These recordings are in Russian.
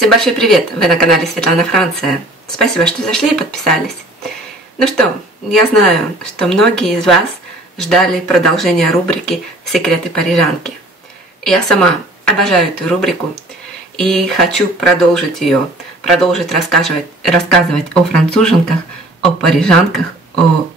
Всем большой привет! Вы на канале Светлана Франция. Спасибо, что зашли и подписались. Ну что, я знаю, что многие из вас ждали продолжения рубрики «Секреты парижанки». Я сама обожаю эту рубрику и хочу продолжить ее, продолжить рассказывать, рассказывать о француженках, о парижанках, о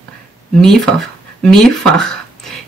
мифах, мифах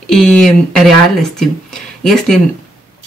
и реальности. Если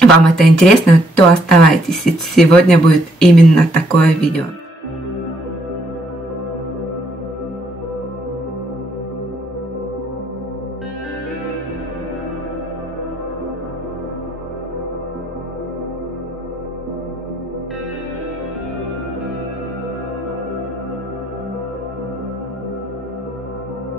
вам это интересно, то оставайтесь. Сегодня будет именно такое видео.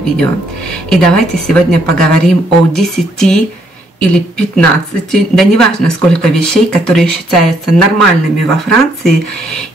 Видео. И давайте сегодня поговорим о 10 или 15, да неважно сколько вещей, которые считаются нормальными во Франции,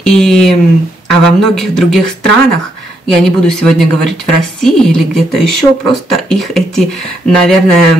и, а во многих других странах, я не буду сегодня говорить в России или где-то еще, просто их эти, наверное,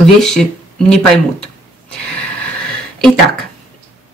вещи не поймут. Итак,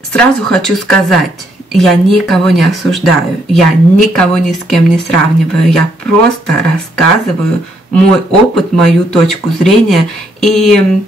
сразу хочу сказать, я никого не осуждаю, я никого ни с кем не сравниваю, я просто рассказываю мой опыт, мою точку зрения, и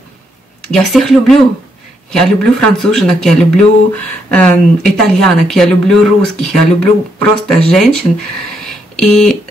я всех люблю. Я люблю француженок, я люблю э, итальянок, я люблю русских, я люблю просто женщин. И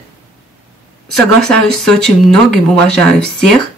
соглашаюсь с очень многим, уважаю всех.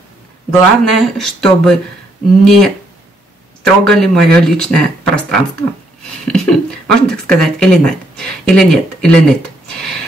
Главное, чтобы не трогали мое личное пространство. Можно так сказать, или нет, или нет, или нет.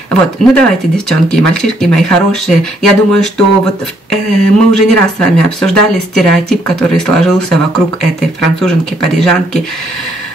Вот, ну давайте, девчонки и мальчишки мои хорошие, я думаю, что вот э, мы уже не раз с вами обсуждали стереотип, который сложился вокруг этой француженки, парижанки,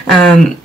э,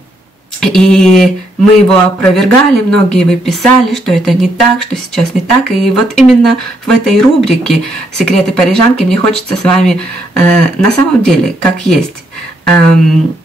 и мы его опровергали, многие вы писали, что это не так, что сейчас не так. И вот именно в этой рубрике «Секреты парижанки» мне хочется с вами э, на самом деле, как есть, эм,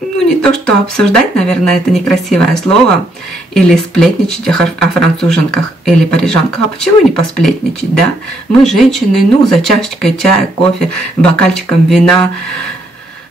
ну, не то, что обсуждать, наверное, это некрасивое слово, или сплетничать о, француженках или парижанках. А почему не посплетничать, да? Мы, женщины, ну, за чашечкой чая, кофе, бокальчиком вина,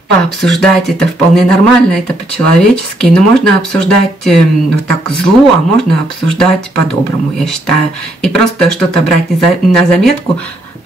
пообсуждать это вполне нормально, это по-человечески, но можно обсуждать эм, вот так зло, а можно обсуждать по-доброму, я считаю. И просто что-то брать не, за, не на заметку,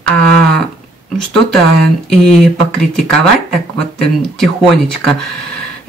а что-то и покритиковать так вот эм, тихонечко.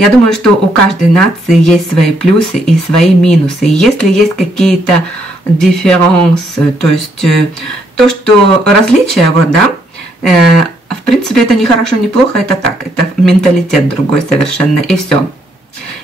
Я думаю, что у каждой нации есть свои плюсы и свои минусы. И если есть какие-то дифферансы, то есть э, то, что различия, вот, да, э, в принципе, это не хорошо, не плохо, это так, это менталитет другой совершенно, и все.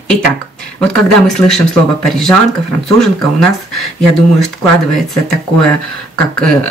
Итак, вот когда мы слышим слово парижанка, француженка, у нас, я думаю, складывается такое, как э,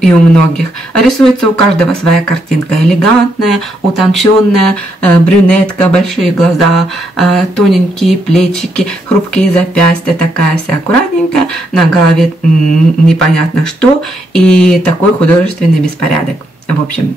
и у многих. Рисуется у каждого своя картинка. Элегантная, утонченная, э, брюнетка, большие глаза, э, тоненькие плечики, хрупкие запястья, такая вся аккуратненькая, на голове непонятно что, и такой художественный беспорядок. В общем,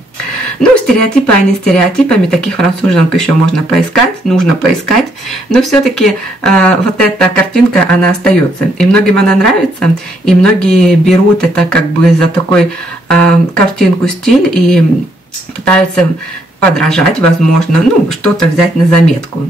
ну, стереотипы, они стереотипами, таких француженок еще можно поискать, нужно поискать, но все-таки э, вот эта картинка, она остается. И многим она нравится, и многие берут это как бы за такой э, картинку стиль и пытаются подражать, возможно, ну, что-то взять на заметку.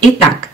Итак,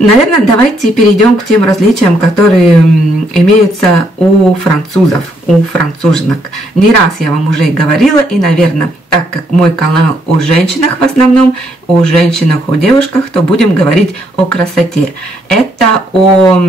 Наверное, давайте перейдем к тем различиям, которые имеются у французов, у француженок. Не раз я вам уже и говорила, и, наверное, так как мой канал о женщинах в основном, о женщинах, о девушках, то будем говорить о красоте. Это о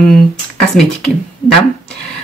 косметике, да?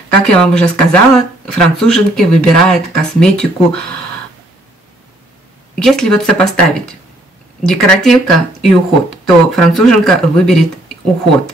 Как я вам уже сказала, француженки выбирают косметику. Если вот сопоставить декоративка и уход, то француженка выберет уход.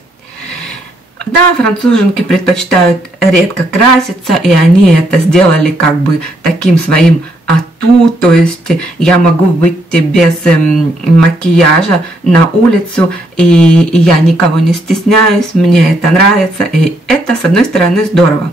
Да, француженки предпочитают редко краситься, и они это сделали как бы таким своим ату, то есть я могу выйти без эм, макияжа на улицу, и, и я никого не стесняюсь, мне это нравится, и это, с одной стороны, здорово.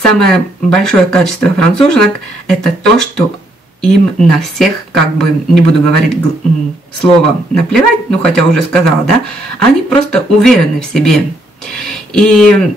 Самое большое качество француженок – это то, что им на всех, как бы, не буду говорить слово наплевать, ну хотя уже сказала, да, они просто уверены в себе. И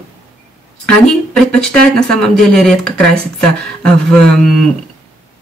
они предпочитают на самом деле редко краситься в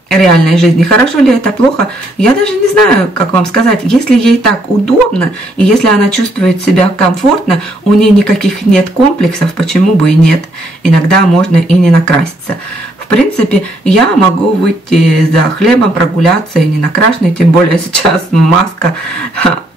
реальной жизни. Хорошо ли это, плохо? Я даже не знаю, как вам сказать. Если ей так удобно, и если она чувствует себя комфортно, у нее никаких нет комплексов, почему бы и нет. Иногда можно и не накраситься. В принципе, я могу выйти за хлебом, прогуляться и не накрашенный, тем более сейчас маска,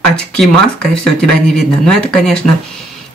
очки, маска, и все, тебя не видно. Но это, конечно,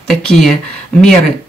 такие меры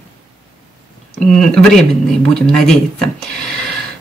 временные, будем надеяться.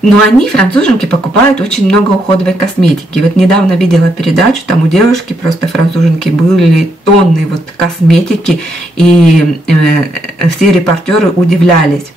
Но они, француженки, покупают очень много уходовой косметики. Вот недавно видела передачу, там у девушки просто француженки были тонны вот косметики, и э, все репортеры удивлялись.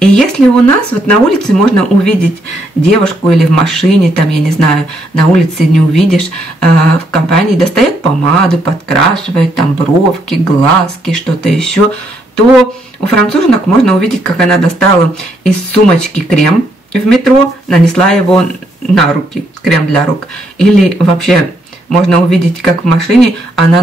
И если у нас вот на улице можно увидеть девушку или в машине, там, я не знаю, на улице не увидишь, э, в компании достает помаду, подкрашивает там бровки, глазки, что-то еще, то у француженок можно увидеть, как она достала из сумочки крем, в метро, нанесла его на руки, крем для рук. Или вообще можно увидеть, как в машине она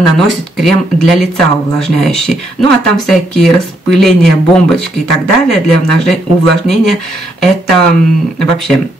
наносит крем для лица увлажняющий. Ну а там всякие распыления, бомбочки и так далее для увлажнения. Это вообще,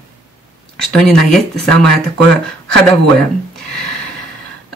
что ни на есть, самое такое ходовое.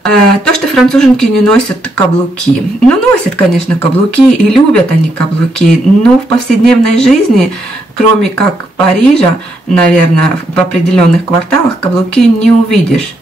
Э, то, что француженки не носят каблуки. Ну, носят, конечно, каблуки и любят они каблуки, но в повседневной жизни, кроме как Парижа, наверное, в определенных кварталах каблуки не увидишь.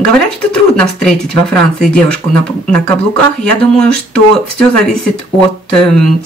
Говорят, что трудно встретить во Франции девушку на, на каблуках. Я думаю, что все зависит от... Эм,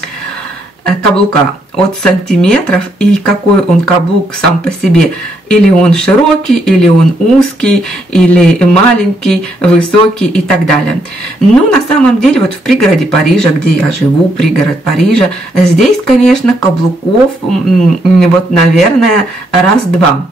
Э, каблука от сантиметров и какой он каблук сам по себе. Или он широкий, или он узкий, или маленький, высокий и так далее. Ну, на самом деле, вот в пригороде Парижа, где я живу, пригород Парижа, здесь, конечно, каблуков, вот, наверное, раз-два.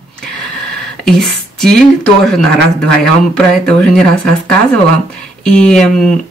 И стиль тоже на раз-два. Я вам про это уже не раз рассказывала. И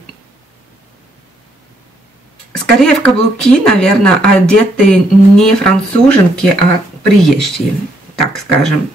Скорее в каблуки, наверное, одеты не француженки, а приезжие, так скажем.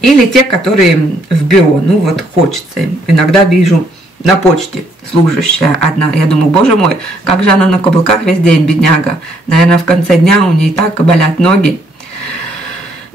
Или те, которые в бюро, ну вот хочется им. Иногда вижу на почте служащая одна. Я думаю, боже мой, как же она на каблуках весь день, бедняга. Наверное, в конце дня у нее так болят ноги.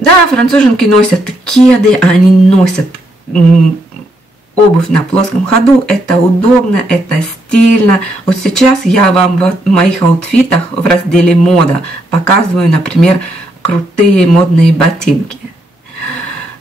Да, француженки носят кеды, они носят обувь на плоском ходу, это удобно, это стильно. Вот сейчас я вам в моих аутфитах в разделе мода показываю, например, крутые модные ботинки.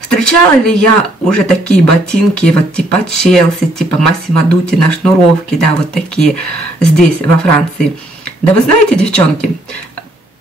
Встречала ли я уже такие ботинки, вот типа Челси, типа Массимо Дути на шнуровке, да, вот такие здесь, во Франции. Да вы знаете, девчонки,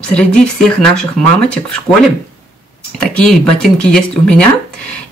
среди всех наших мамочек в школе такие ботинки есть у меня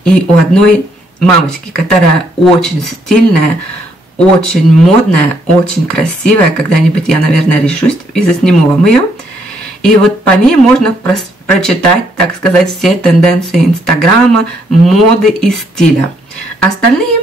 и у одной мамочки, которая очень стильная, очень модная, очень красивая. Когда-нибудь я, наверное, решусь и засниму вам ее. И вот по ней можно прочитать, так сказать, все тенденции Инстаграма, моды и стиля. Остальные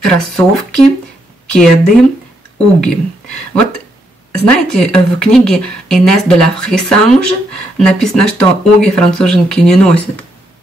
кроссовки, кеды, уги. Вот знаете, в книге Инес де ла Фрисанж написано, что уги француженки не носят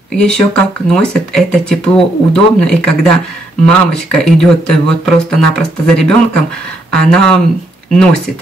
еще как носят, это тепло, удобно, и когда мамочка идет вот просто-напросто за ребенком, она носит.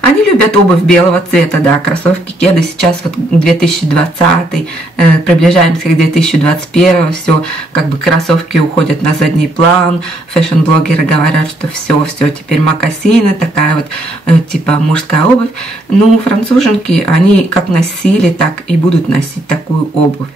Они любят обувь белого цвета, да, кроссовки, кеды. Сейчас вот 2020, э, приближаемся к 2021, все, как бы кроссовки уходят на задний план. Фэшн-блогеры говорят, что все, все, теперь макасины, такая вот э, типа мужская обувь. Ну, француженки, они как носили, так и будут носить такую обувь.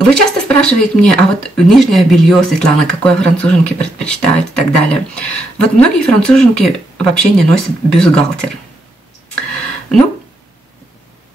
Вы часто спрашиваете мне, а вот нижнее белье, Светлана, какое француженки предпочитают и так далее. Вот многие француженки вообще не носят бюстгальтер. Ну,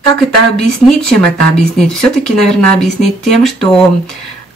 как это объяснить, чем это объяснить? Все-таки, наверное, объяснить тем, что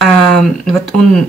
э, вот он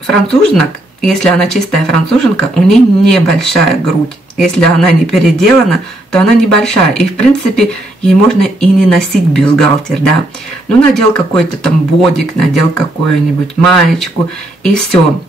француженок, если она чистая француженка, у нее небольшая грудь. Если она не переделана, то она небольшая. И, в принципе, ей можно и не носить бюстгальтер, да. Ну, надел какой-то там бодик, надел какую-нибудь маечку, и все.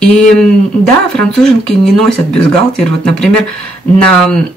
И, да, француженки не носят бюстгальтер. Вот, например, на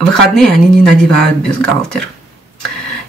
выходные они не надевают бюстгальтер.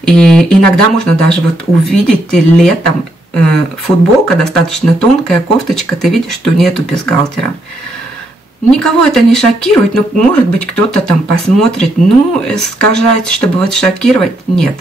И иногда можно даже вот увидеть летом э, футболка достаточно тонкая, кофточка, ты видишь, что нету бюстгальтера. Никого это не шокирует, ну, может быть, кто-то там посмотрит, ну, сказать, чтобы вот шокировать, нет.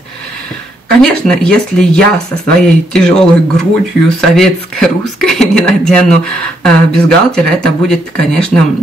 Конечно, если я со своей тяжелой грудью советской, русской не надену э, бюстгальтер, это будет, конечно,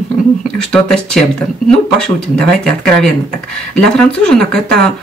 что-то с чем-то. Ну, пошутим, давайте откровенно так. Для француженок это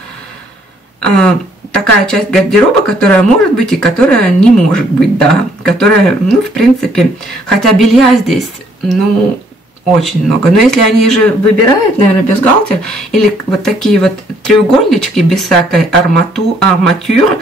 э, такая часть гардероба, которая может быть и которая не может быть, да. Которая, ну, в принципе, хотя белья здесь, ну, очень много. Но если они же выбирают, наверное, бюстгальтер или вот такие вот треугольнички без всякой армату, арматюр,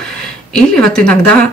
или вот иногда,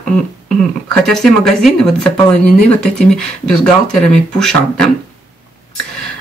хотя все магазины вот заполнены вот этими бюстгальтерами пушап, да,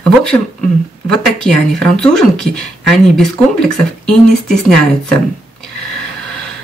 в общем, вот такие они француженки, они без комплексов и не стесняются.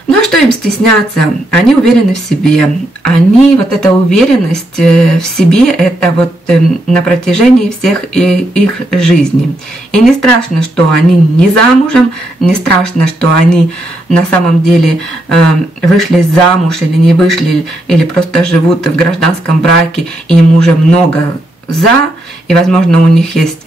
Ну а что им стесняться? Они уверены в себе. Они, вот эта уверенность э, в себе, это вот эм, на протяжении всех их жизни. И не страшно, что они не замужем, не страшно, что они на самом деле эм, вышли замуж или не вышли, или просто живут в гражданском браке, и им уже много за, и, возможно, у них есть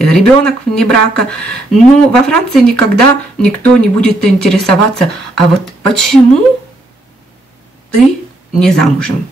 ребенок вне брака. Но во Франции никогда никто не будет интересоваться, а вот почему ты не замужем?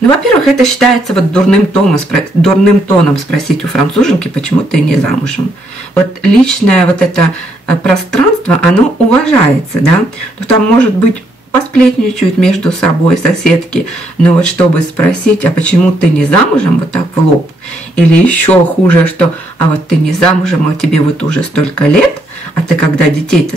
Ну, во-первых, это считается вот дурным тоном, дурным тоном спросить у француженки, почему ты не замужем. Вот личное вот это э, пространство, оно уважается, да. Ну, там может быть посплетничают между собой соседки, но вот чтобы спросить, а почему ты не замужем, вот так в лоб, или еще хуже, что, а вот ты не замужем, а тебе вот уже столько лет, а ты когда детей-то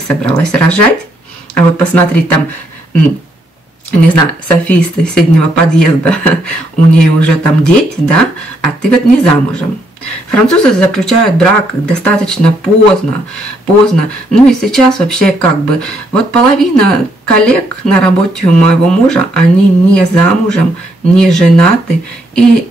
собралась рожать, а вот посмотри там, не знаю, София из соседнего подъезда, у нее уже там дети, да, а ты вот не замужем. Французы заключают брак достаточно поздно, поздно. Ну и сейчас вообще как бы, вот половина коллег на работе у моего мужа, они не замужем, не женаты, и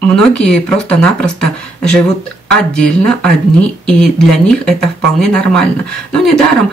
многие просто-напросто живут отдельно, одни, и для них это вполне нормально. Но недаром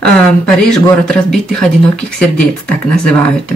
э, Париж – город разбитых, одиноких сердец, так называют.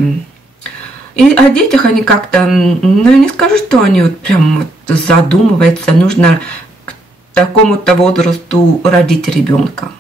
И о детях они как-то, ну, я не скажу, что они вот прям вот задумываются, нужно к такому-то возрасту родить ребенка.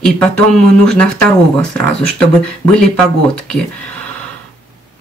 И потом нужно второго сразу, чтобы были погодки.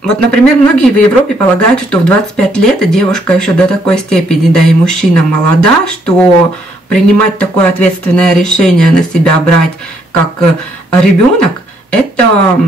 Вот, например, многие в Европе полагают, что в 25 лет девушка еще до такой степени, да и мужчина молода, что принимать такое ответственное решение на себя брать, как э, ребенок, это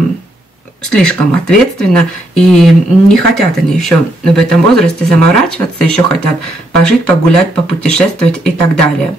слишком ответственно, и не хотят они еще в этом возрасте заморачиваться, еще хотят пожить, погулять, попутешествовать и так далее.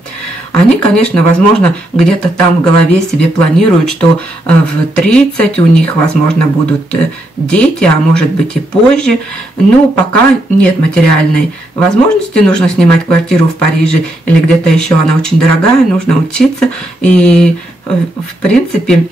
Они, конечно, возможно, где-то там в голове себе планируют, что э, в 30 у них, возможно, будут э, дети, а может быть и позже. Но пока нет материальной возможности, нужно снимать квартиру в Париже или где-то еще, она очень дорогая, нужно учиться. И, э, в принципе,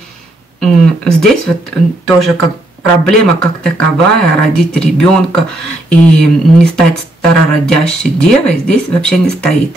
здесь вот тоже как проблема как таковая, родить ребенка и не стать старородящей девой, здесь вообще не стоит.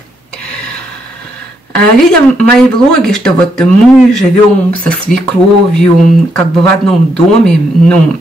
А, видим мои влоги, что вот мы живем со свекровью как бы в одном доме, ну,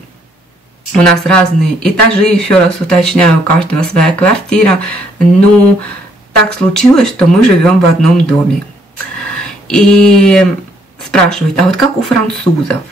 у нас разные этажи, еще раз уточняю, у каждого своя квартира, но так случилось, что мы живем в одном доме. И спрашивают, а вот как у французов?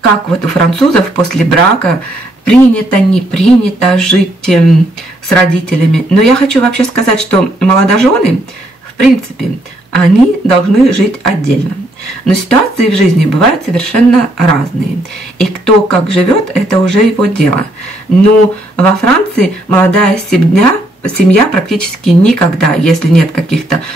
Как вот у французов после брака принято, не принято жить эм, с родителями? Но я хочу вообще сказать, что молодожены, в принципе, они должны жить отдельно. Но ситуации в жизни бывают совершенно разные. И кто как живет, это уже его дело. Но во Франции молодая семья семья практически никогда, если нет каких-то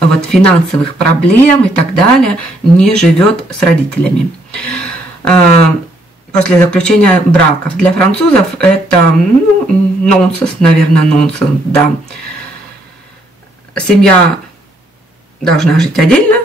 вот финансовых проблем и так далее, не живет с родителями. А, после заключения браков. Для французов это ну, нонсенс, наверное, нонсенс, да. Семья должна жить отдельно,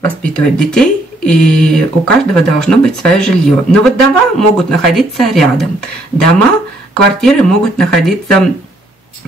воспитывать детей, и у каждого должно быть свое жилье. Но вот дома могут находиться рядом. Дома, квартиры могут находиться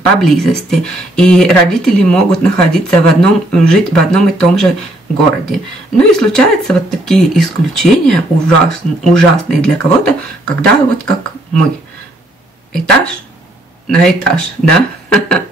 поблизости, и родители могут находиться в одном, жить в одном и том же городе. Ну и случаются вот такие исключения, ужасные, ужасные для кого-то, когда вот как мы. Этаж на этаж, да?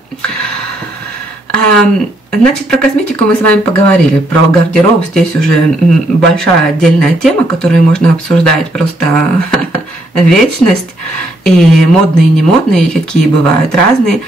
Значит, про косметику мы с вами поговорили, про гардероб здесь уже большая отдельная тема, которую можно обсуждать просто вечность, и модные, и не модные, и какие бывают разные.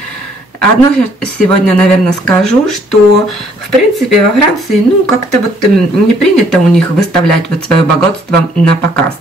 Одно сегодня, наверное, скажу, что, в принципе, во Франции, ну, как-то вот не принято у них выставлять вот свое богатство на показ.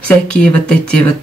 Всякие вот эти вот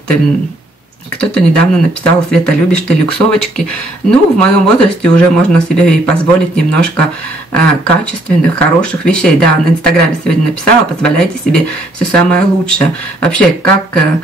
кто-то недавно написал, Света, любишь ты люксовочки? Ну, в моем возрасте уже можно себе и позволить немножко э, качественных, хороших вещей. Да, на Инстаграме сегодня написала, позволяйте себе все самое лучшее. Вообще, как э,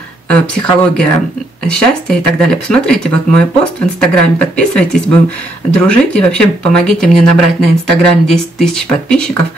психология счастья и так далее. Посмотрите вот мой пост в Инстаграме, подписывайтесь, будем дружить. И вообще помогите мне набрать на Инстаграме 10 тысяч подписчиков.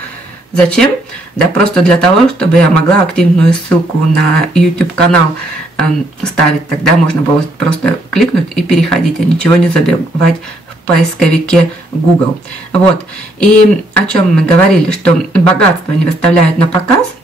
Зачем? Да просто для того, чтобы я могла активную ссылку на YouTube-канал Эм, ставить, тогда можно было просто кликнуть и переходить, а ничего не забивать в поисковике Google. Вот. И о чем мы говорили, что богатство не выставляют на показ,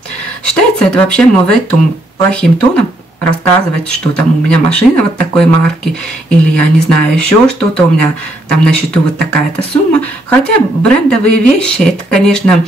считается это вообще моветум, плохим тоном, рассказывать, что там у меня машина вот такой марки, или я не знаю, еще что-то, у меня там на счету вот такая-то сумма. Хотя брендовые вещи, это, конечно,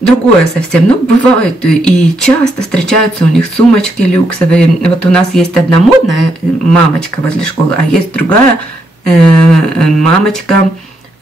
другое совсем. Ну, бывают и часто встречаются у них сумочки люксовые. Вот у нас есть одна модная мамочка возле школы, а есть другая э, мамочка,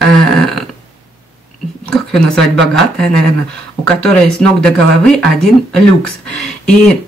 э, как ее назвать, богатая, наверное, у которой с ног до головы один люкс. И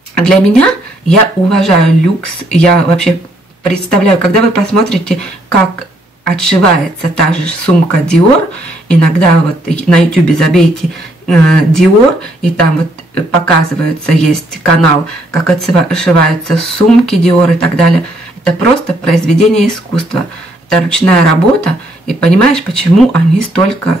для меня, я уважаю люкс, я вообще представляю, когда вы посмотрите, как отшивается та же сумка Dior, иногда вот на YouTube забейте э, Dior, и там вот показывается, есть канал, как отшиваются сумки Dior и так далее. Это просто произведение искусства. Это ручная работа, и понимаешь, почему они столько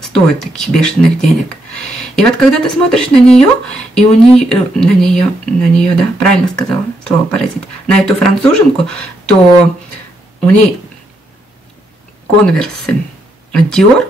стоят таких бешеных денег. И вот когда ты смотришь на нее, и у нее, э, на нее, на нее, да, правильно сказала слово паразит, на эту француженку, то у ней конверсы Dior,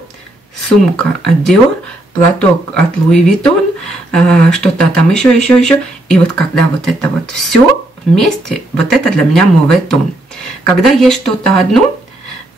сумка от Dior, платок от Louis Vuitton, э, что-то там еще, еще, еще. И вот когда вот это вот все вместе, вот это для меня мовый тон. Когда есть что-то одно,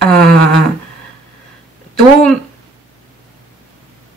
э, то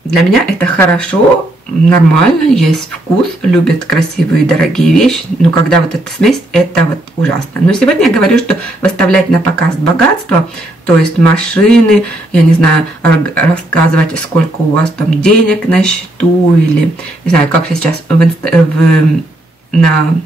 для меня это хорошо, нормально, есть вкус, любят красивые дорогие вещи, но когда вот эта смесь, это вот ужасно. Но сегодня я говорю, что выставлять на показ богатство, то есть машины, я не знаю, рассказывать, сколько у вас там денег на счету, или, не знаю, как сейчас в, в, на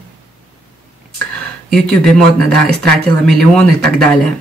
YouTube модно, да, истратила миллионы и так далее.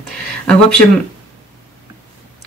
В общем,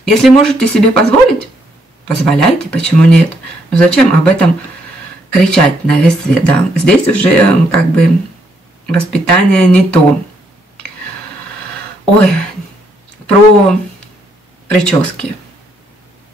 если можете себе позволить, позволяйте, почему нет? Но зачем об этом кричать на весь свет, да? Здесь уже как бы воспитание не то. Ой, про прически,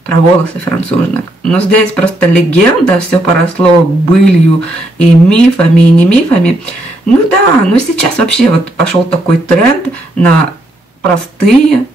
про волосы француженок. Но здесь просто легенда, все поросло былью и мифами, и не мифами. Ну да, но сейчас вообще вот пошел такой тренд на простые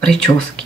прически.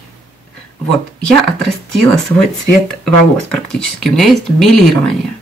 Вот, я отрастила свой цвет волос практически. У меня есть белирование.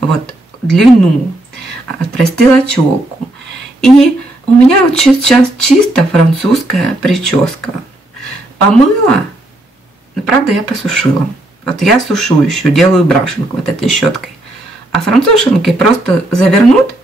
Вот, длину. Отрастила челку. И у меня вот сейчас чисто французская прическа. Помыла, но правда я посушила. Вот я сушу еще, делаю брашинг вот этой щеткой. А француженки просто завернут,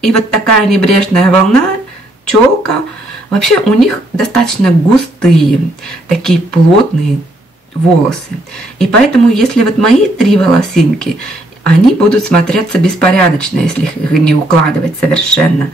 и вот такая небрежная волна, челка – Вообще у них достаточно густые, такие плотные волосы. И поэтому, если вот мои три волосинки, они будут смотреться беспорядочно, если их не укладывать совершенно.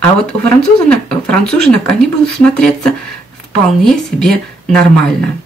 А вот у француженок, француженок они будут смотреться вполне себе нормально.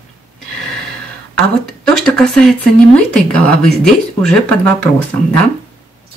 А вот то, что касается немытой головы, здесь уже под вопросом. Да?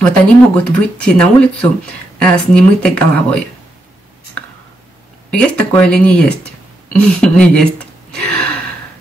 Вот они могут выйти на улицу э, с немытой головой. Есть такое или не есть? Не есть.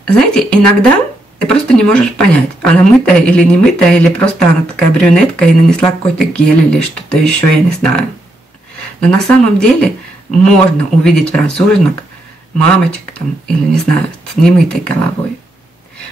Знаете, иногда ты просто не можешь понять, она мытая или не мытая, или просто она такая брюнетка и нанесла какой-то гель или что-то еще, я не знаю. Но на самом деле можно увидеть француженок, мамочек там, или не знаю, с немытой головой.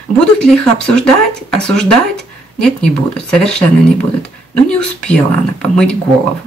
Будут ли их обсуждать, осуждать? Нет, не будут, совершенно не будут. Но не успела она помыть голову.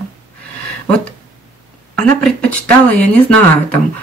Она предпочитала, я не знаю, там,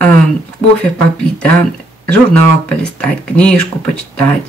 э, кофе попить, да, журнал полистать, книжку почитать.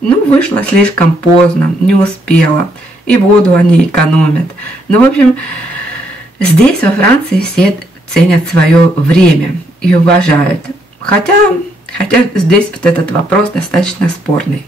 Ну, вышла слишком поздно, не успела. И воду они экономят. Ну, в общем, здесь, во Франции, все ценят свое время и уважают. Хотя, хотя здесь вот этот вопрос достаточно спорный.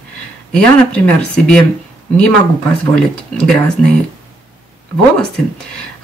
Я, например, себе не могу позволить грязные волосы,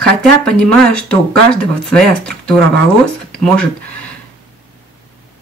хотя понимаю, что у каждого своя структура волос может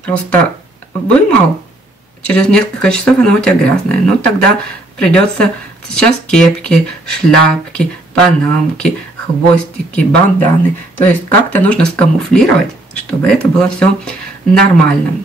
просто вымыл, через несколько часов она у тебя грязная. Ну тогда придется сейчас кепки, шляпки, панамки, хвостики, банданы. То есть как-то нужно скамуфлировать, чтобы это было все нормально.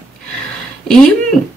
И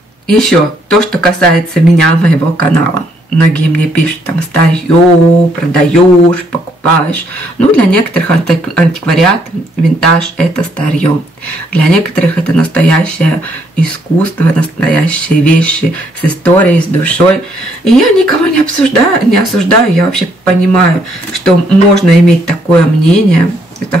еще то, что касается меня, моего канала. Многие мне пишут, там, старье, продаешь, покупаешь. Ну, для некоторых антиквариат, винтаж – это старье. Для некоторых это настоящее искусство, настоящие вещи с историей, с душой. И я никого не обсуждаю, не осуждаю, я вообще понимаю, что можно иметь такое мнение. Это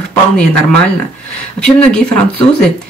вполне нормально. Вообще многие французы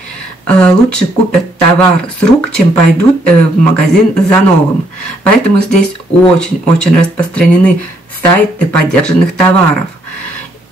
лучше купят товар с рук, чем пойдут э, в магазин за новым. Поэтому здесь очень-очень распространены сайты поддержанных товаров.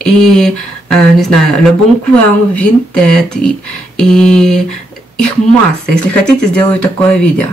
И, э, не знаю, Le Bon Coin, Vinted, и, и их масса. Если хотите, сделаю такое видео.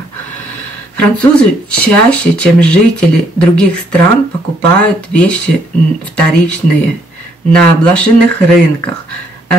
Французы чаще, чем жители других стран, покупают вещи вторичные на блошиных рынках,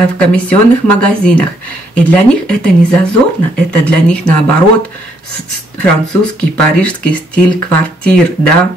в комиссионных магазинах. И для них это не зазорно, это для них наоборот французский, парижский стиль квартир, да.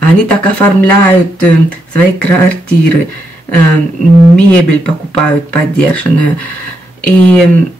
Они так оформляют э, свои квартиры, э, мебель покупают поддержанную. И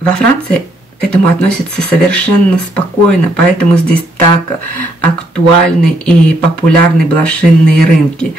во Франции к этому относятся совершенно спокойно, поэтому здесь так актуальны и популярны блошинные рынки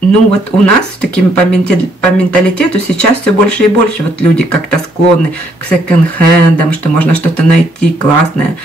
ну вот у нас такими по, менталитету сейчас все больше и больше вот люди как-то склонны к секонд-хендам, что можно что-то найти классное.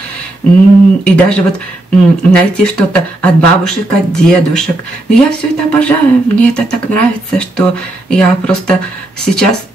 И даже вот найти что-то от бабушек, от дедушек. Но я все это обожаю, мне это так нравится, что я просто сейчас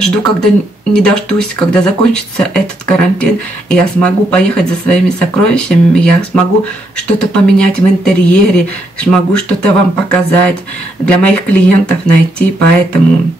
жду, когда не дождусь, когда закончится этот карантин, и я смогу поехать за своими сокровищами, я смогу что-то поменять в интерьере, смогу что-то вам показать, для моих клиентов найти, поэтому...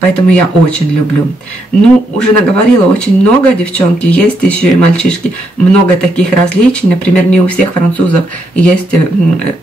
Поэтому я очень люблю. Ну, уже наговорила очень много, девчонки, есть еще и мальчишки. Много таких различий. Например, не у всех французов есть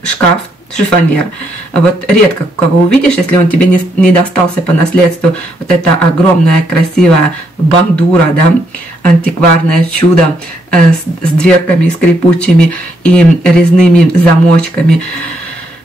шкаф шифонер. Вот редко кого увидишь, если он тебе не, не достался по наследству, вот это огромная красивая бандура, да, антикварное чудо э, с, с дверками скрипучими и резными замочками.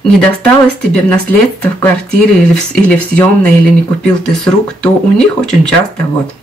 Не досталось тебе в наследство в квартире или в, или в съемной, или не купил ты с рук, то у них очень часто вот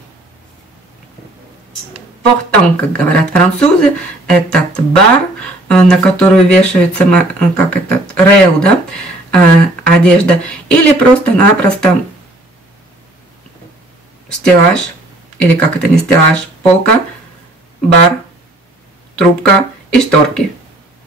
Портон, как говорят французы, этот бар, на которую вешается, э, как этот, рейл, да, э, одежда, или просто-напросто стеллаж, или как это не стеллаж, полка, бар, трубка и шторки.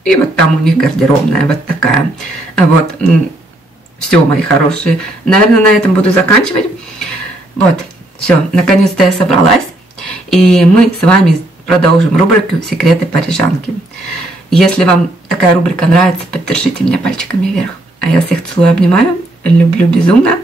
И вот там у них гардеробная вот такая. Вот. Все, мои хорошие. Наверное, на этом буду заканчивать. Вот. Все, наконец-то я собралась. И мы с вами продолжим рубрику «Секреты парижанки». Если вам такая рубрика нравится, поддержите меня пальчиками вверх. А я всех целую, обнимаю, люблю безумно.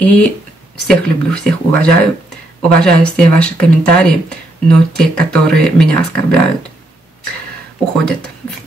И всех люблю, всех уважаю. Уважаю все ваши комментарии, но те, которые меня оскорбляют, уходят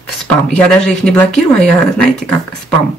в спам. Я даже их не блокирую, а я, знаете, как спам.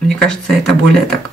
Мне кажется, это более так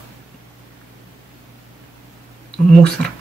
мусор.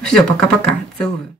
Все, пока-пока. Целую.